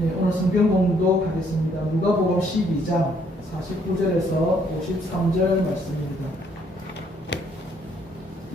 네, 오늘 성경 공부도 하겠습니다. 누가복음 12장 49절에서 53절 말씀입니다.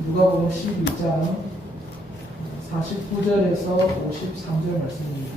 누가복음 12장 49절에서 53절 말씀입니다.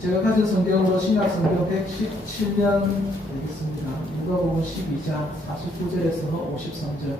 제가 가진 성경으로 신약 성경 117면 되겠습니다. 누가복음 12장 49절에서 53절.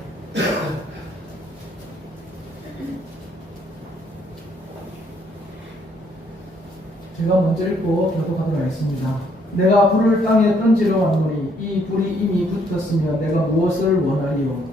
제가 먼저 읽고 교독하도록 하겠습니다. 내가 불을 땅에 던지러 왔노니 이 불이 이미 붙었으면 내가 무엇을 원하리요?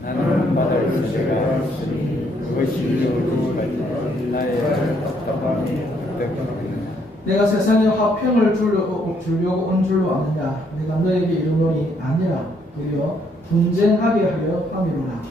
나는 받을 수가 없으니 그것이 우리가 나의 답답함이 됐거든 내가 세상에 화평을 주려고, 주려고 온 줄로 아느냐? 내가 너에게 이르노니 아니라 도리어 분쟁하게 하려 함이로라.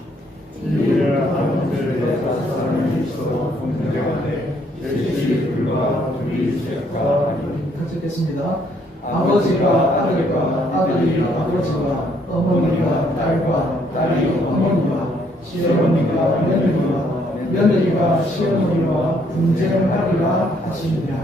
이를 아무들의 사람이 있어 분쟁하되 일시 불과 둘이 셋과 하니 같이 읽겠습니다. 아버지가 아들과 아들이 아버지와 어머니가 딸과 딸이 어머니와 시어머니가 며느리와 며느리가 시어머니와 분쟁하리라 하시니라.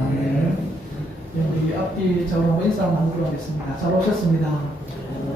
아멘. 네, 우리 앞뒤 저하고 인사 나누도록 하겠습니다. 잘 오셨습니다.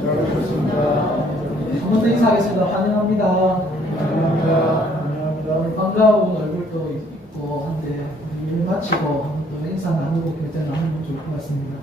잘 오셨습니다. 한번더 인사하겠습니다. 환영합니다. 감사합니다. 오늘 반가운 얼굴도 있고 한데 일 마치고 또 인사 나누고 교제 나누면 좋을 것 같습니다.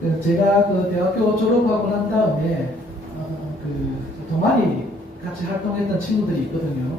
그 제가 그 대학교 졸업하고 난 다음에 어, 그 동아리 같이 활동했던 친구들이 있거든요.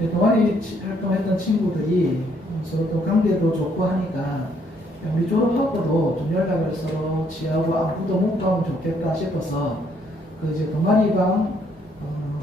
네, 동아리 치- 활동했던 친구들이 서로 또 관계도 좋고 하니까 우리 졸업하고도 좀 연락을 서로 취하고 안부도 묻고 좋겠다 싶어서 그 이제 동아리방 어,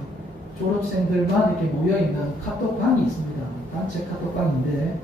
졸업생들만 이렇게 모여 있는 카톡방이 있습니다. 단체 카톡방인데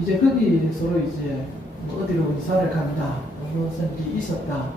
이제 거기 서로 이제 뭐 어디로 이사를 간다, 무슨 일이 있었다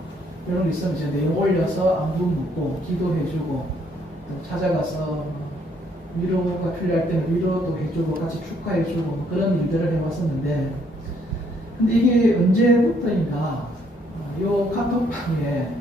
이런 게 있으면 이제 내용 올려서 안부 묻고 기도해주고 또 찾아가서 뭐 위로가 필요할 때는 위로도 해주고 같이 축하해주고 뭐 그런 일들을 해왔었는데 근데 이게 언제부터인가 어, 요 카톡방에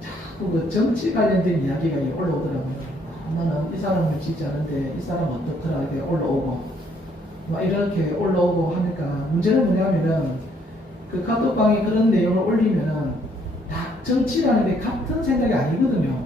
자꾸 그 정치 관련된 이야기가 올라오더라고요. 아, 나는 이 사람을 지지 않은데 이 사람 어떻더라 이게 올라오고 막 이렇게 올라오고 하니까 문제는 뭐냐면은 그 카톡방에 그런 내용을 올리면은 다 정치라는 게 같은 생각이 아니거든요.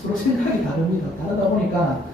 서로 생각이 다릅니다. 다르다 보니까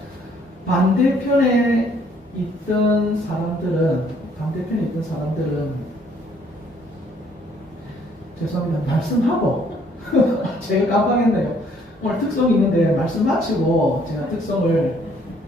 반대편에 있던 사람들은 반대편에 있던 사람들은 죄송합니다. 말씀하고 제가 깜빡했네요. 오늘 특성이 있는데 말씀 마치고 제가 특성을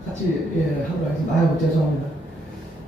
같이 예, 하도록 하겠습니다. 아유 죄송합니다.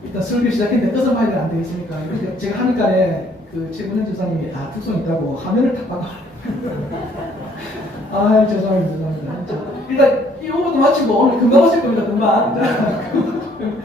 일단 설교 시작했는데 끝은 봐야 안 되겠습니까? 이렇게 제가 하니까네 그 최근현 주사님이 아 특성 있다고 화면을 탁 바꿔. 아 죄송합니다 죄송합니다. 자, 일단 이 5분도 마치고 오늘 금방 오실 겁니다 금방.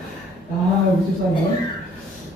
아 집사님.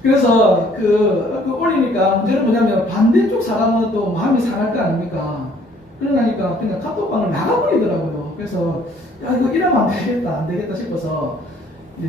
그래서 그, 그 올리니까 문제는 뭐냐면 반대쪽 사람은 또 마음이 상할 거 아닙니까? 그러니까 그냥 카톡방을 나가버리더라고요. 그래서 야 이거 이러면 안 되겠다 안 되겠다 싶어서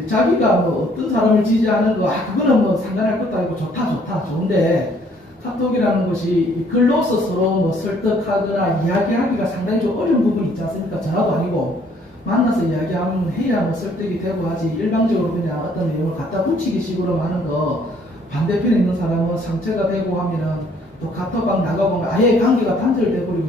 자기가 뭐 어떤 사람을 지지하는 거, 아, 그거는 뭐 상관할 것도 아니고 좋다, 좋다, 좋은데, 카톡이라는 것이 이 글로서 서로 뭐 설득하거나 이야기하기가 상당히 좀 어려운 부분이 있지 않습니까? 전화도 아니고, 만나서 이야기하면 해야 뭐 설득이 되고 하지, 일방적으로 그냥 어떤 내용을 갖다 붙이기 식으로 하는 거, 반대편에 있는 사람은 상처가 되고 하면은 또 카톡방 나가고 하면 아예 관계가 단절돼 버리고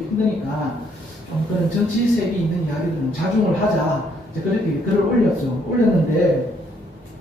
힘드니까, 좀 그런 정치색이 있는 이야기들은 자중을 하자. 이제 그렇게 글을 올렸죠. 올렸는데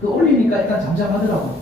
그 올리니까 일단 잠잠하더라고.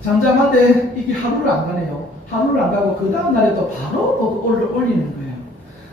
잠잠한데 이게 하루를 안 가네요. 하루를 안 가고 그 다음 날에 또 바로 또 올- 올리는 거예요.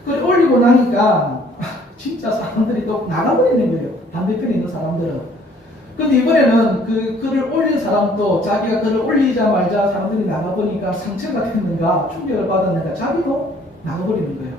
그걸 올리고 나니까 진짜 사람들이 또 나가버리는 거예요. 반대편에 있는 사람들은. 근데 이번에는 그 글을 올린 사람도 자기가 글을 올리자마자 사람들이 나가보니까 상처가 됐는가 충격을 받았는가 자기도 나가버리는 거예요.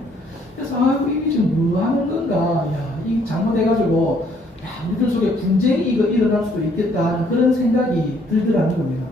그래서 아이고 이게 지금 뭐 하는 건가 야 이게 잘못해가지고 야 우리들 속에 분쟁이 이거 일어날 수도 있겠다 하는 그런 생각이 들더라는 겁니다.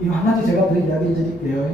이거 한 가지 제가 더 이야기해 드릴게요.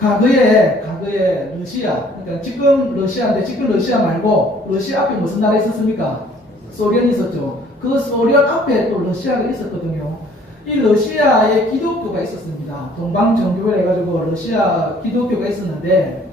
과거에 과거에 러시아 그러니까 지금 러시아인데 지금 러시아 말고 러시아 앞에 무슨 나라 있었습니까? 소련이 있었죠. 그 소련 앞에 또 러시아가 있었거든요. 이 러시아에 기독교가 있었습니다. 동방정교회 해가지고 러시아 기독교가 있었는데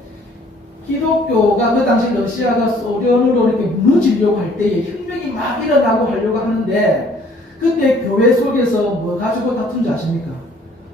기독교가 그 당시 러시아가 소련으로 이렇게 무너지려고 할 때에 혁명이 막 일어나고 하려고 하는데 그 그때 교회 속에서 뭐 가지고 다툰지 아십니까?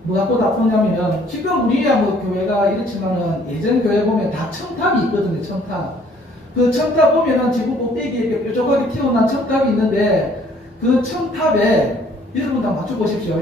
뭐 갖고 다투냐면 지금 우리야 뭐 교회가 이렇지만은 예전 교회 보면 다 첨탑이 있거든요. 첨탑. 그 첨탑 보면은 지붕 꼭대기에 뾰족하게 튀어나온 첨탑이 있는데 그 첨탑에 여러분 다 맞춰보십시오.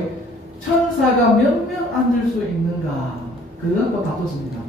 천사가 몇 명 앉을 수 있는가? 그거 갖고 다퉜습니다.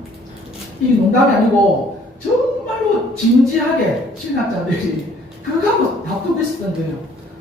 이 농담이 아니고 정말로 진지하게 신학자들이 그거 갖고 다투고 있었던 거예요.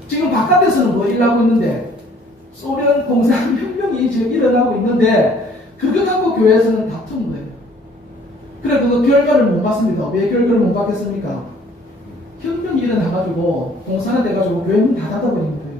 지금 바깥에서는 뭐 일하고 있는데 소련 공산혁명이 지금 일어나고 있는데 그거 갖고 교회에서는 다투는 거예요. 그래 그거 결과를 못 봤습니다. 왜 결과를 못 받겠습니까? 혁명이 일어나가지고 공산화 돼가지고 교회 문다 닫아버린 거예요.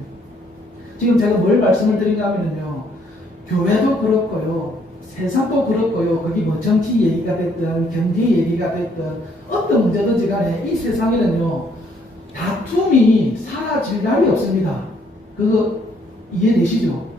지금 제가 뭘 말씀을 드리냐면요. 교회도 그렇고요. 세상도 그렇고요. 거기 뭐 정치 얘기가 됐든 경제 얘기가 됐든 어떤 문제든지 간에 이 세상에는요. 다툼이 사라질 날이 없습니다. 그거 이해되시죠?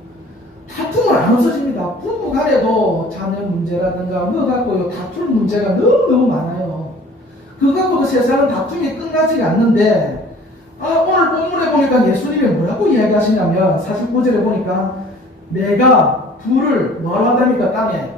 다툼은 안 없어집니다. 부부 간에도 자녀 문제라든가 뭐 갖고요. 다툴 문제가 너무너무 많아요. 그거 갖고 그 세상은 다툼이 끝나지 않는데 아, 오늘 본문에 보니까 예수님이 뭐라고 이야기하시냐면 49절에 보니까 내가 불을 뭐라고 한답니까 땅에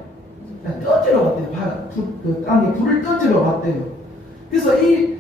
던지러 불, 그 땅에 불을 던지러 갔대요. 그래서 이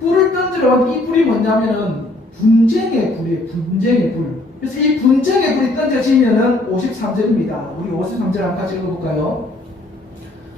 불을 던지러 갔는데 이 불이 뭐냐면은 분쟁의 불이에요. 분쟁의 불. 그래서 이 분쟁의 불이 던져지면은 53절입니다. 우리 53절 한번 같이 읽어볼까요?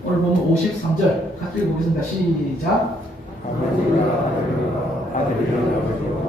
오늘 보면 53절 같이 읽어보겠습니다. 시작. 아버지가 아들과 아들이 아버지와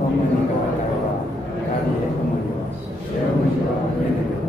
어머니가 아들과 아들의 어머니와 시어머니가 며느리와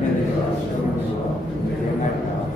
며느리가 시어머니와 분쟁하리라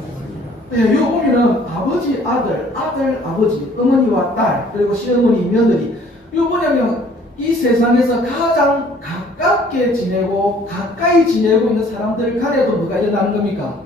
네, 요 보면은 아버지, 아들, 아들, 아버지, 어머니와 딸, 그리고 시어머니, 며느리. 요 뭐냐면 이 세상에서 가장 가깝게 지내고 가까이 지내고 있는 사람들 간에도 뭐가 일어나는 겁니까?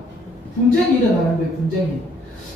분쟁이 일어나는 거예요, 분쟁이.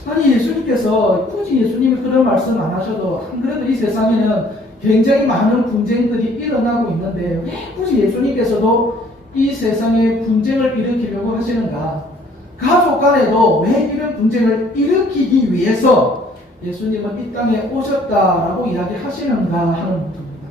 아니, 예수님께서 굳이 예수님이 그런 말씀 안 하셔도 안 그래도 이 세상에는 굉장히 많은 분쟁들이 일어나고 있는데 왜 굳이 예수님께서도 이 세상에 분쟁을 일으키려고 하시는가? 가족 간에도 왜 이런 분쟁을 일으키기 위해서 예수님은 이 땅에 오셨다라고 이야기하시는가 하는 문제입니다.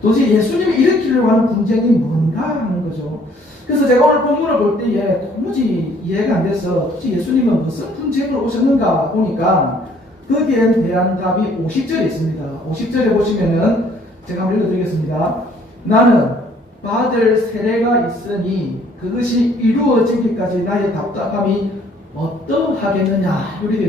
도대체 예수님이 일으키려고 하는 분쟁이 뭔가 하는 거죠. 그래서 제가 오늘 본문을 볼 때에 도무지 이해가 안 돼서 도대체 예수님은 무슨 분쟁을 오셨는가 보니까 거기에 대한 답이 50절에 있습니다. 50절에 보시면은 제가 한번 읽어드리겠습니다. 나는 받을 세례가 있으니 그것이 이루어지기까지 나의 답답함이 어떠하겠느냐 이렇게 되어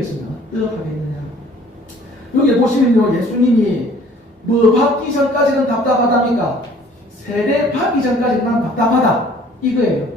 있습니다. 어떠하겠느냐 여기 보시면요 예수님이 뭐 받기 전까지는 답답하답니까? 세례 받기 전까지는 난 답답하다 이거예요.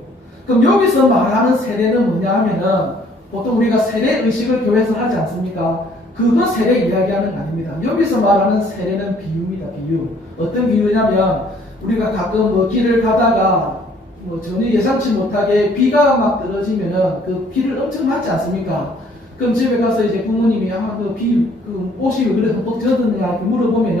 그럼 여기서 말하는 세례는 뭐냐 하면은 보통 우리가 세례 의식을 교회에서 하지 않습니까? 그거 세례 이야기하는 거 아닙니다. 여기서 말하는 세례는 비유입니다. 비유. 어떤 비유냐면 우리가 가끔 뭐 길을 가다가 뭐 전혀 예상치 못하게 비가 막 떨어지면은 그 비를 엄청 맞지 않습니까? 그럼 집에 가서 이제 부모님이 아그 비 그 옷이 왜 그래 흠뻑 젖었느냐 물어보면은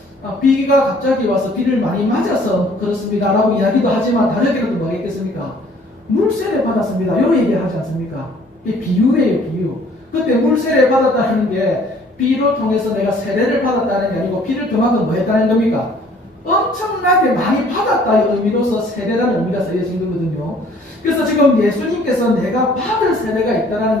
아, 비가 갑자기 와서 비를 많이 맞아서 그렇습니다라고 이야기도 하지만 다르게는 뭐가 있겠습니까? 물세례 받았습니다. 이런 얘기 하지 않습니까? 이 비유예요, 비유. 그때 물세례 받았다는 게 비를 통해서 내가 세례를 받았다는 게 아니고 비를 그만큼 뭐 했다는 겁니까? 엄청나게 많이 받았다의 의미로서 세례라는 의미가 쓰여진 거거든요. 그래서 지금 예수님께서 내가 받을 세례가 있다는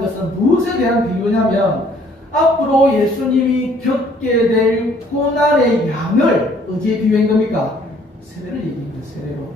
것은 무엇에 대한 비유냐면 앞으로 예수님이 겪게 될 고난의 양을 어디에 비유한 겁니까? 세례를 얘기합니다. 세례로.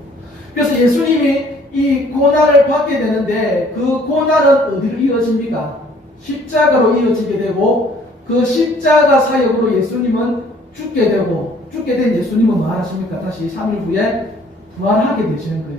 그래서 예수님이 이 고난을 받게 되는데 그 고난은 어디로 이어집니까? 십자가로 이어지게 되고 그 십자가 사역으로 예수님은 죽게 되고 죽게 된 예수님은 뭐 하십니까? 다시 3일 후에 부활하게 되시는 거예요.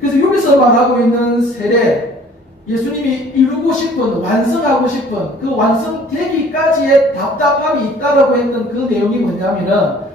그래서 여기서 말하고 있는 세례 예수님이 이루고 싶은 완성하고 싶은 그 완성되기까지의 답답함이 있다라고 했던 그 내용이 뭐냐면은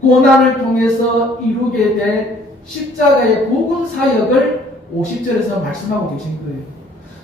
고난을 통해서 이루게 될 십자가의 복음 사역을 50절에서 말씀하고 계신 거예요.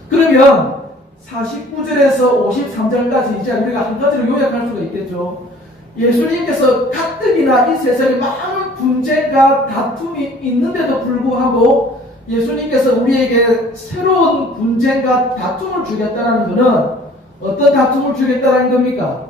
그러면 49절에서 53절까지 이제 우리가 한 가지로 요약할 수가 있겠죠. 예수님께서 가뜩이나 이 세상에 많은 분쟁과 다툼이 있는데도 불구하고 예수님께서 우리에게 새로운 분쟁과 다툼을 주겠다는 것은 어떤 다툼을 주겠다는 겁니까?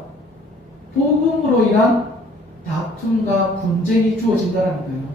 복음으로 인한 다툼과 분쟁이 주어진다는 거예요.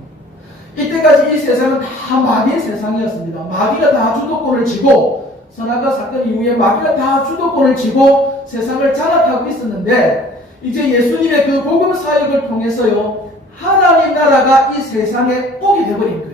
이때까지 이 세상은 다 마귀의 세상이었습니다. 마귀가 다 주도권을 쥐고 선악과 사건 이후에 마귀가 다 주도권을 쥐고 세상을 장악하고 있었는데 이제 예수님의 그 복음 사역을 통해서요 하나님 나라가 이 세상에 오게 되버린 거예요.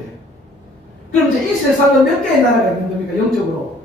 그럼 이제 이 세상은 몇 개의 나라가 있는 겁니까? 영적으로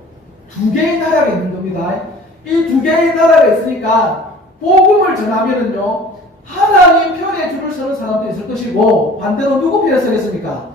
두 개의 나라가 있는 겁니다. 이 두 개의 나라가 있으니까 복음을 전하면은요 하나님 편에 줄을 서는 사람도 있을 것이고 반대로 누구 편에 서겠습니까?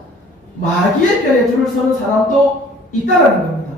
마귀의 편에 줄을 서는 사람도 있다라는 겁니다.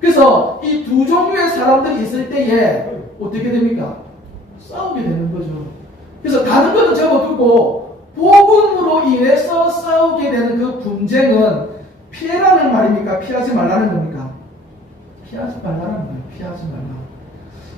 그래서 이 두 종류의 사람들이 있을 때에 어떻게 됩니까? 싸우게 되는 거죠. 그래서 다른 거는 접어두고 복음으로 인해서 싸우게 되는 그 분쟁은 피해라는 말입니까? 피하지 말라는 겁니까? 피하지 말라는 거예요. 피하지 말라.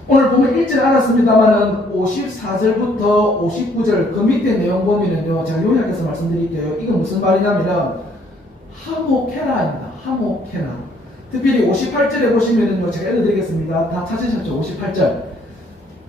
오늘 보면 읽지는 않았습니다만은 54절부터 59절 그 밑에 내용 보면은요 제가 요약해서 말씀드릴게요 이거 무슨 말이냐면은 하모케라입니다 하모케라 특별히 58절에 보시면은요 제가 읽어드리겠습니다 다 찾으셨죠 58절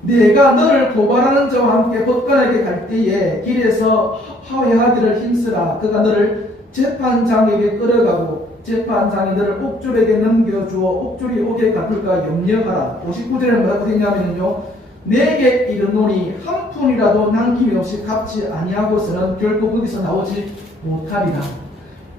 내가 너를 고발하는 자와 함께 법관에게 갈 때에 길에서 화해하기를 힘쓰라. 그가 너를 재판장에게 끌어가고 재판장이 너를 옥졸에게 넘겨주어 옥졸이 오게 갚을까 염려하라. 59절에 뭐라고 되냐면요. 내게 이르노니 한 푼이라도 남김이 없이 갚지 아니하고서는 결코 거기서 나오지 못하리라.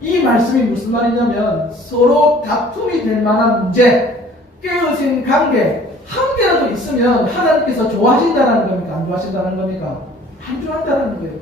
이 말씀이 무슨 말이냐면 서로 다툼이 될 만한 문제 깨어진 관계 한 개라도 있으면 하나님께서 좋아하신다는 겁니까? 안 좋아하신다는 겁니까? 안 좋아한다는 거예요.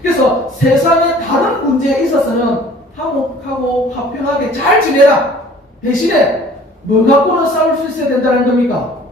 그래서 세상의 다른 문제에 있어서는 화목하고 화평하게 잘 지내라. 대신에 뭘 갖고는 싸울 수 있어야 된다는 겁니까?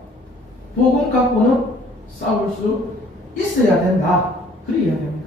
복음 갖고는 싸울 수 있어야 된다. 그래야 되는 거예요.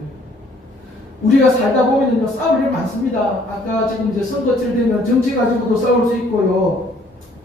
우리가 살다 보면은요 싸울 일 많습니다. 아까 지금 이제 선거철 되면 정치 가지고도 싸울 수 있고요.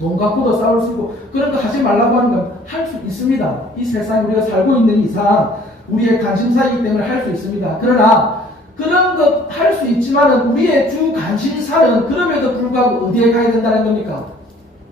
돈 갖고도 싸울 수 있고 그런 거 하지 말라고 하는 건 할 수 있습니다. 이 세상에 우리가 살고 있는 이상 우리의 관심사이기 때문에 할 수 있습니다. 그러나 그런 것 할 수 있지만은 우리의 주 관심사는 그럼에도 불구하고 어디에 가야 된다는 겁니까?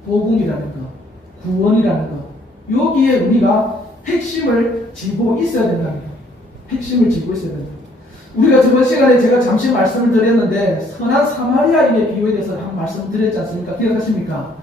복음이라는 거, 구원이라는 거. 여기에 우리가 핵심을 쥐고 있어야 된다는 거. 핵심을 쥐고 있어야 된다. 우리가 저번 시간에 제가 잠시 말씀을 드렸는데 선한 사마리아인의 비유에 대해서 한 말씀 드렸지 않습니까? 기억하십니까?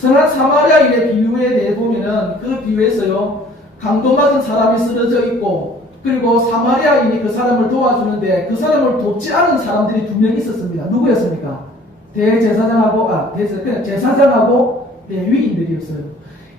선한 사마리아인의 비유에 대해 보면은 그 비유에서요 강도 맞은 사람이 쓰러져 있고 그리고 사마리아인이 그 사람을 도와주는데 그 사람을 돕지 않은 사람들이 두 명 있었습니다. 누구였습니까? 대제사장하고 아 대제 그냥 제사장하고 레위인들이었어요.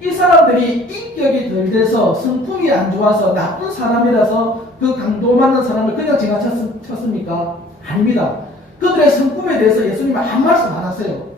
이 사람들이 인격이 덜 돼서 성품이 안 좋아서 나쁜 사람이라서 그 강도 맞는 사람을 그냥 지나쳤습니까? 아닙니다. 그들의 성품에 대해서 예수님 한 말씀 안 하세요.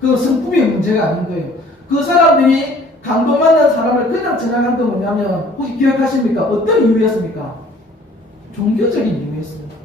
그 성품이 문제가 아닌 거예요. 그 사람들이 강도 만난 사람을 그냥 지나간 건 뭐냐면 혹시 기억하십니까? 어떤 이유였습니까? 종교적인 이유였습니다.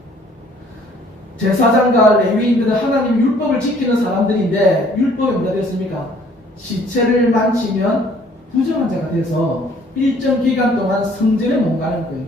제사장과 레위인들은 하나님 율법을 지키는 사람들인데 율법이 뭐가 됐습니까? 시체를 만지면 부정한 자가 돼서 일정 기간 동안 성전에 못 가는 거예요.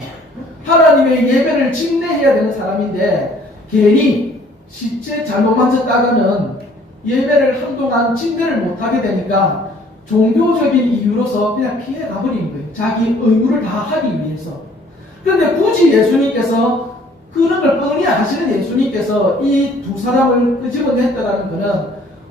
하나님의 예배를 집례해야 되는 사람인데 괜히 시체 잘못 만졌다가는 예배를 한동안 침대를 못하게 되니까 종교적인 이유로서 그냥 피해 가버린 거예요. 자기 의무를 다 하기 위해서. 그런데 굳이 예수님께서 그런 걸 뻔히 아시는 예수님께서 이 두 사람을 끄집어냈다라는 것은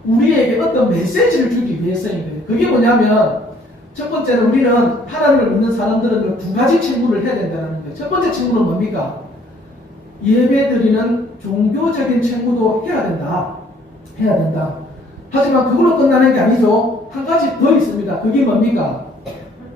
우리에게 어떤 메시지를 주기 위해서인 거예요. 그게 뭐냐면 첫 번째는 우리는 하나님을 믿는 사람들은 두 가지 친구를 해야 된다는 거예요. 첫 번째 친구는 뭡니까? 예배 드리는 종교적인 친구도 해야 된다. 해야 된다. 하지만 그걸로 끝나는 게 아니죠. 한 가지 더 있습니다. 그게 뭡니까?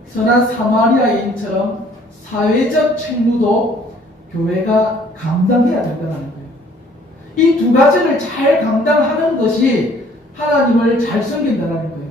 선한 사마리아인처럼 사회적 책무도 교회가 감당해야 된다는 거예요. 이 두 가지를 잘 감당하는 것이 하나님을 잘 섬긴다는 거예요.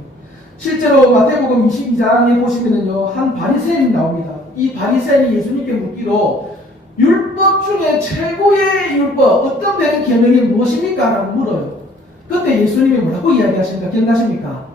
실제로 마태복음 22장에 보시면은요, 한 바리새인이 나옵니다. 이 바리새인이 예수님께 묻기로 율법 중에 최고의 율법, 어떤 되는 계명이 무엇입니까? 라고 물어요. 그때 예수님이 뭐라고 이야기하십니까? 기억나십니까?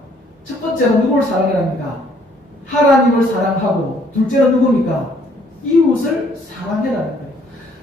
첫 번째로 누구를 사랑해랍니까? 하나님을 사랑하고 둘째로 누굽니까? 이웃을 사랑해라는 거예요.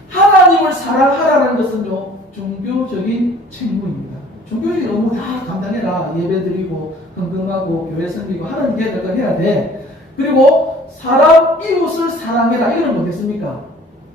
하나님을 사랑하라는 것은요 종교적인 책무입니다. 종교적인 업무 다 감당해라. 예배 드리고 건강하고 교회 섬기고 하는 게 내가 해야 돼. 그리고 사람 이웃을 사랑해라. 이거는 뭐겠습니까?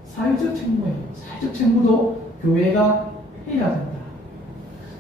사회적 책무예요. 사회적 책무도 교회가 해야 된다.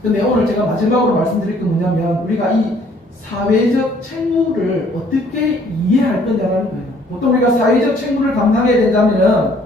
근데 오늘 제가 마지막으로 말씀드릴 게 뭐냐면 우리가 이 사회적 책무를 어떻게 이해할 거냐라는 거예요. 보통 우리가 사회적 책무를 감당해야 된다면은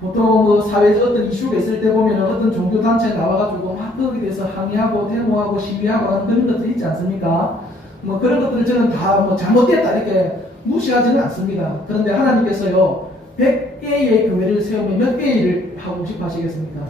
보통 뭐 사회적 어떤 이슈가 있을 때 보면은 어떤 종교 단체 나와가지고 막 거기에 대해서 항의하고 데모하고 시위하고 하는 그런 것들 있지 않습니까? 뭐 그런 것들 저는 다 뭐 잘못됐다 이렇게 무시하지는 않습니다. 그런데 하나님께서요 100개의 교회를 세우면 몇 개의 일을 하고 싶어 하시겠습니까?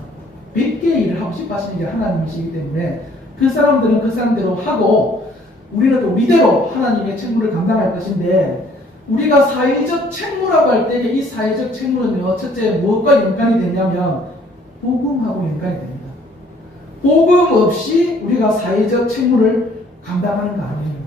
100개의 일을 하고 싶어 하시는 게 하나님이시기 때문에 그 사람들은 그 사람대로 하고 우리는 또 우리대로 하나님의 책무를 감당할 것인데 우리가 사회적 책무라고 할 때 이 사회적 책무는요 첫째 무엇과 연관이 되냐면 복음하고 연관이 됩니다. 복음 없이 우리가 사회적 책무를 감당하는 거 아니에요.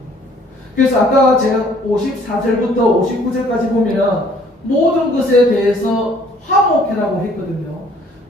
그래서 아까 제가 54절부터 59절까지 보면은 모든 것에 대해서 화목해라고 했거든요.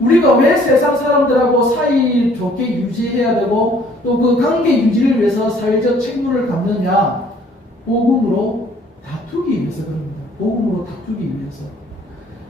우리가 왜 세상 사람들하고 사이 좋게 유지해야 되고 또 그 관계 유지를 위해서 사회적 책무를 갖느냐? 복음으로 다투기 위해서 그럽니다. 복음으로 다투기 위해서.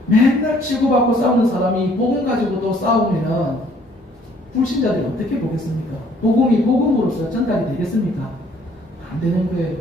맨날 치고받고 싸우는 사람이 복음 가지고도 싸우면은 불신자들이 어떻게 보겠습니까? 복음이 복음으로서 전달이 되겠습니까? 안 되는 거예요.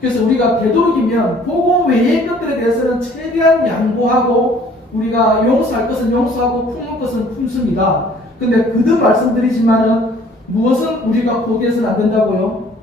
그래서 우리가 되도록이면 복음 외의 것들에 대해서는 최대한 양보하고 우리가 용서할 것은 용서하고 품을 것은 품습니다. 근데 그도 말씀드리지만은 무엇은 우리가 포기해서는 안 된다고요?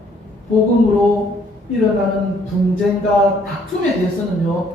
복음으로 일어나는 분쟁과 다툼에 대해서는요,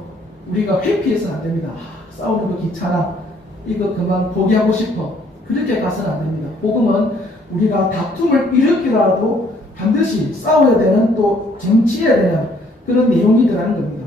우리가 회피해서는 안 됩니다. 아, 싸우는 거 귀찮아. 이거 그만 포기하고 싶어. 그렇게 가서는 안 됩니다. 복음은 우리가 다툼을 일으키더라도 반드시 싸워야 되는 또 정치해야 되는 그런 내용이더라는 겁니다.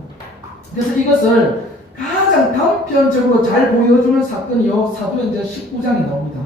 그래서 이것을 가장 단편적으로 잘 보여주는 사건이요 사도행전 19장에 나옵니다.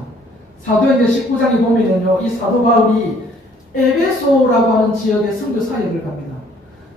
사도행전 19장에 보면은요 이 사도 바울이 에베소라고 하는 지역에 선교 사역을 갑니다.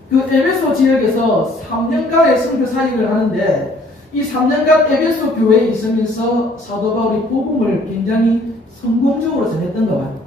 그 에베소 지역에서 3년간의 선교 사역을 하는데 이 3년간 에베소 교회에 있으면서 사도 바울이 복음을 굉장히 성공적으로 전했던가 봐요.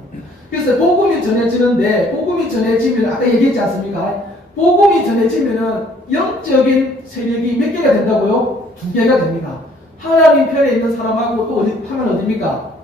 그래서 복음이 전해지는데 복음이 전해지면 아까 얘기했지 않습니까? 복음이 전해지면은 영적인 세력이 몇 개가 된다고요? 두 개가 됩니다. 하나님 편에 있는 사람하고 또 어디 하나는 어디입니까?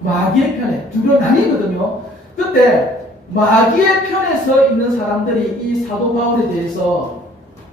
마귀의 편에 두 개로 나뉘거든요. 그때 마귀의 편에 서 있는 사람들이 이 사도 바울에 대해서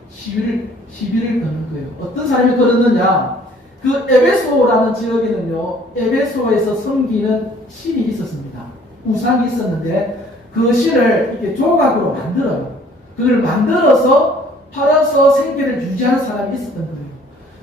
시비를 시비를 거는 거예요. 어떤 사람이 걸었느냐? 그 에베소라는 지역에는요, 에베소에서 섬기는 신이 있었습니다. 우상이 있었는데 그 신을 이렇게 조각으로 만들어요. 그걸 만들어서 팔아서 생계를 유지하는 사람이 있었던 거예요.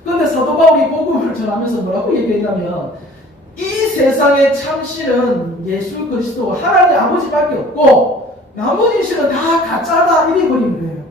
그런데 사도 바울이 복음을 전하면서 뭐라고 얘기했냐면 이 세상의 참신은 예수 그리스도 하나님 아버지밖에 없고 나머지 신은 다 가짜다 이래 버린 거예요.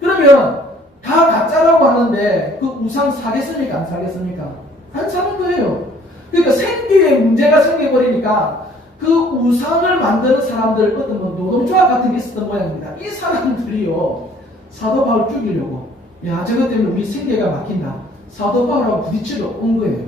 그러면 다 가짜라고 하는데 그 우상 사겠습니까? 안 사겠습니까? 안 사는 거예요. 그러니까 생기에 문제가 생겨버리니까 그 우상을 만드는 사람들 어떤 뭐 노동조합 같은 게 있었던 모양입니다. 이 사람들이요 사도 바울 죽이려고 야 저것 때문에 우리 생계가 막힌다. 사도 바울하고 부딪히러 온 거예요.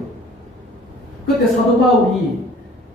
그때 사도 바울이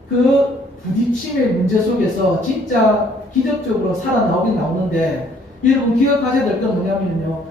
그 부딪힘의 문제 속에서 진짜 기적적으로 살아나오긴 나오는데 여러분 기억하셔야 될 건 뭐냐면요.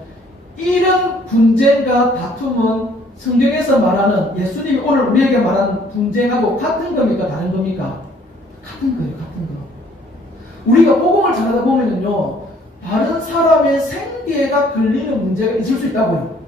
이런 분쟁과 다툼은 성경에서 말하는 예수님이 오늘 우리에게 말하는 분쟁하고 같은 겁니까? 다른 겁니까? 같은 거예요, 같은 거. 우리가 복음을 전하다 보면은요, 다른 사람의 생계가 걸리는 문제가 있을 수 있다고요.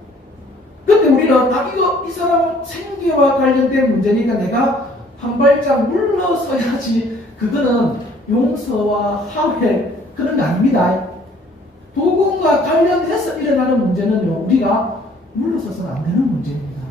근데 우리는 아 이거 이 사람 생계와 관련된 문제니까 내가 한 발짝 물러서야지. 그거는 용서와 화해 그런 거 아닙니다. 복음과 관련해서 일어나는 문제는요, 우리가 물러서서는 안 되는 문제입니다.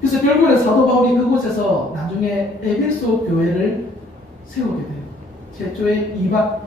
그래서 결국에 사도 바울이 그곳에서 나중에 에베소 교회를 세우게 돼요. 최초의 이방,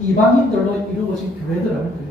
이방인들로 이루어진 거예요.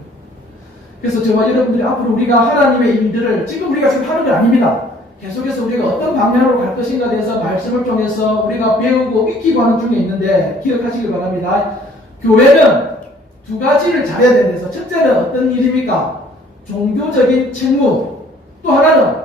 그래서 저와 여러분들이 앞으로 우리가 하나님의 일들을 지금 우리가 지금 하는 건 아닙니다. 계속해서 우리가 어떤 방향으로 갈 것인가 대해서 말씀을 통해서 우리가 배우고 익히고 하는 중에 있는데 기억하시기 바랍니다. 교회는 두 가지를 잘해야 되는데서 첫째는 어떤 일입니까? 종교적인 책무. 또 하나는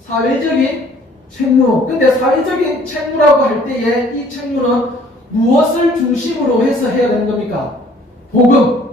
사회적인 책무. 근데 사회적인 책무라고 할 때에 이 책무는 무엇을 중심으로 해서 해야 되는 겁니까? 복음.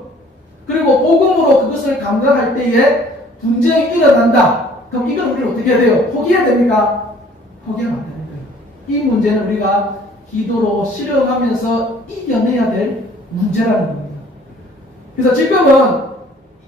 그리고 복음으로 그것을 감당할 때에 분쟁이 일어난다. 그럼 이걸 우리는 어떻게 해야 돼요? 포기해야 됩니까? 포기하면 안 되는 거예요. 이 문제는 우리가 기도로 실험하면서 이겨내야 될 문제라는 겁니다. 그래서 지금은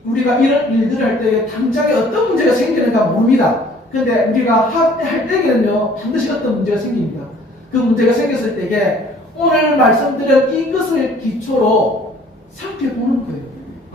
우리가 이런 일들을 할때 당장에 어떤 문제가 생기는가 모릅니다. 근데 우리가 할, 할 때에는요, 반드시 어떤 문제가 생깁니다. 그 문제가 생겼을 때에 오늘 말씀드린 이것을 기초로 살펴보는 거예요.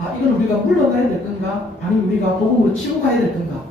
아, 이건 우리가 물러가야 될 건가? 아니면 우리가 복음으로 치고 가야 될 건가?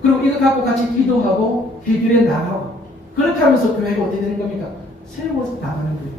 그리고 이거 갖고 같이 기도하고 해결해 나가고 그렇게 하면서 교회가 어떻게 되는 겁니까? 세워서 나가는 거예요.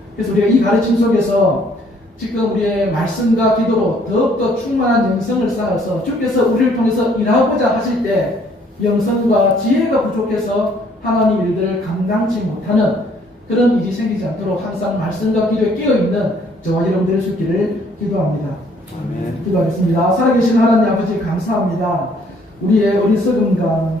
그래서 우리가 이 가르침 속에서 지금 우리의 말씀과 기도로 더욱더 충만한 영성을 쌓아서 주께서 우리를 통해서 일하고자 하실 때 영성과 지혜가 부족해서 하나님 일들을 감당치 못하는 그런 일이 생기지 않도록 항상 말씀과 기도에 끼어있는 저와 여러분들의 수 있기를 기도합니다. 아멘. 기도하겠습니다. 살아계신 하나님 아버지 감사합니다. 우리의 어리석음과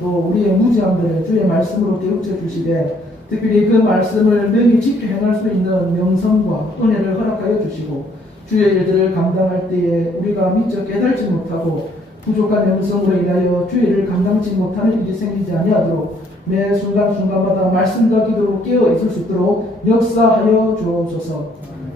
또 우리의 무지함들을 주의 말씀으로 깨우쳐 주시되 특별히 그 말씀을 능히 지켜 행할 수 있는 명성과 은혜를 허락하여 주시고 주의 일들을 감당할 때에 우리가 미처 깨달지 못하고 부족한 영성으로 인하여 주의 일을 감당치 못하는 일이 생기지 아니하도록 매 순간순간마다 말씀과 기도로 깨어 있을 수 있도록 역사하여 주옵소서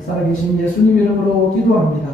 살아계신 예수님 이름으로 기도합니다.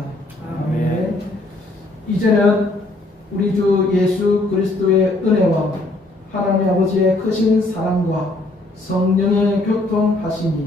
아멘. 이제는 우리 주 예수 그리스도의 은혜와 하나님 아버지의 크신 사랑과 성령의 교통하심이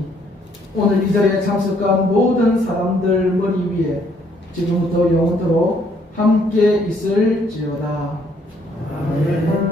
오늘 이 자리에 참석한 모든 사람들 머리 위에 지금부터 영원토록 함께 있을지어다. 아멘.